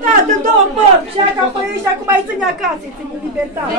Stat în două părți și aia ca pe ăștia acum mai ține acasă, îi ține în libertate.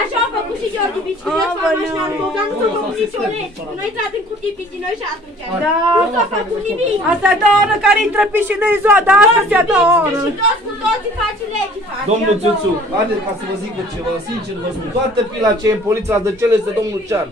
Așa au făcut și George Bici, când eu fac mașina lui Bogdan, nu s-a făcut nicio lege. Noi intrat în cutii piti noi și atunci. Da. Nu s-a făcut nimic. Asta e a doua oră care intră pe și noi ziua, dar asta e a doua oră. Și toți cu toții faci legi, faci. Domnul Țuțu, haideți ca să vă zic de ceva, sincer vă spun, toată pila ce e în poliția de cele este domnul Lucian.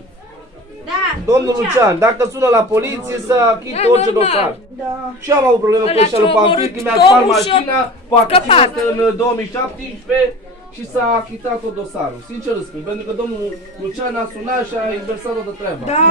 Da. Domnul Lucian, dacă sună la poliție să achite orice dosar. Da. Și am avut probleme cu Ăla ăștia ce-a lui Pamfil, omorât că mi-a spart Tomu și-a mașina, poate scăpat. în 2017 și s-a achitat tot dosarul. Sincer îți spun, pentru că domnul Lucian a sunat și a inversat toată treaba. Da.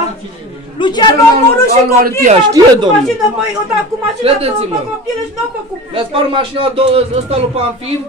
Lucian a omorât și Al Martia, copilul, a știe făcut domnul. mașină, băi, o dat cu mașina pe Credeți-mă. pe copilul și nu a făcut. Mi-a spart mașina do- ăsta lui Pamfil,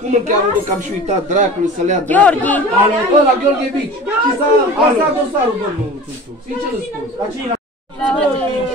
cum îl cheamă, că am și uitat dracului să le ia dracul. Gheorghe. Al ăla, Gheorghe Bici. Și s-a pasat dosarul, domnul Țuțu. Sincer îți spun.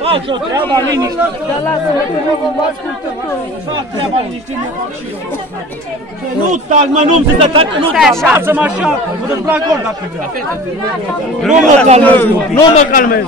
Faci o treaba liniște. Dar lasă-mă că nu vă ascultă. Fac treaba liniște, nu fac și eu. Nu tac, mă, nu-mi zic să tac, nu tac, lasă-mă așa, mă dezbrac gol dacă vrea. Nu mă calmez, nu mă calmez.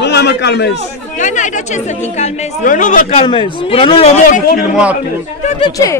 Nu mai mă calmez. Eu n-ai de ce să te calmezi. Eu nu mă calmez. Până nu-l omor, Filmatul. Dar de ce?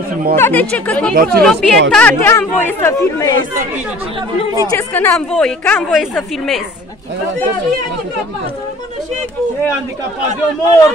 Dar de ce? Că sunt Dați-le proprietate, am voie să filmez. Nu ziceți că n-am voie, că am voie să filmez. Ce e handicapat? Eu mor.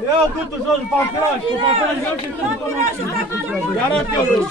Le iau gâtul jos în panfilaj, cu panfilaj eu și sunt cu mașina. Îi arăt eu lui.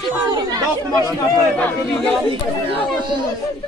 Dau cu mașina pe aia, dacă vin de la mică.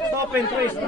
Stau pentru ăsta.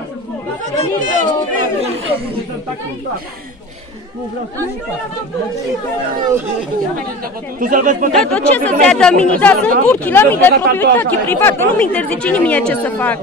Tu să-l vezi pe Dar de ce să se ia de mine? Dar sunt curchi la mine de proprietate privată, nu mi interzice nimeni ce să fac.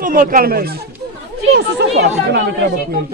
Nu mă calmez. Nu, să se facă, că n-am treabă cu el.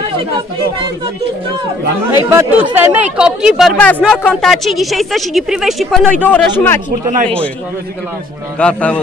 Ai bătut femei, copii, bărbați, nu? A contat cine și să și ne privești și pe noi două oră jumătate. Curte n-ai voie. Gata, mă,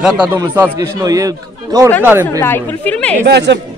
gata, domnul Sască și noi, e ca Că oricare în nu sunt primul live, îl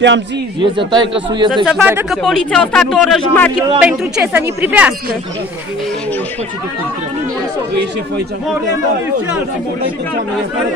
rând. filmez. Trebuia să te-am zis. Este tai că su este Să se și vadă tai că cu poliția a stat o oră jumătate pentru ce? Să ne privească. Mori, mori, și alții mori și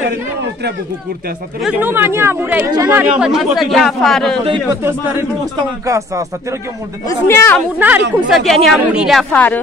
care nu au treabă cu curtea asta. Te rog Deci eu numai mult de tot. neamuri aici, n-are pe ce să dea afară. Dă-i pe toți care nu stau în casa asta, te rog eu mult de tot. Îți neamuri, n-are cum să dea neamurile afară.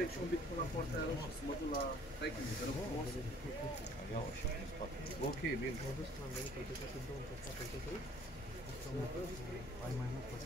trec și un pic până la poarta aia și să mă duc la taică de rog frumos. Aveau și în spate. Ok, bine. M-am dus când am venit, am două, în spate, tot Ai mai mult pe.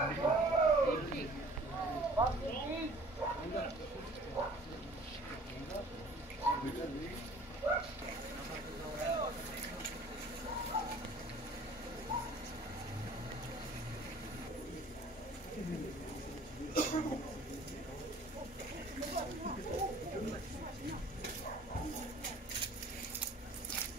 Thank you.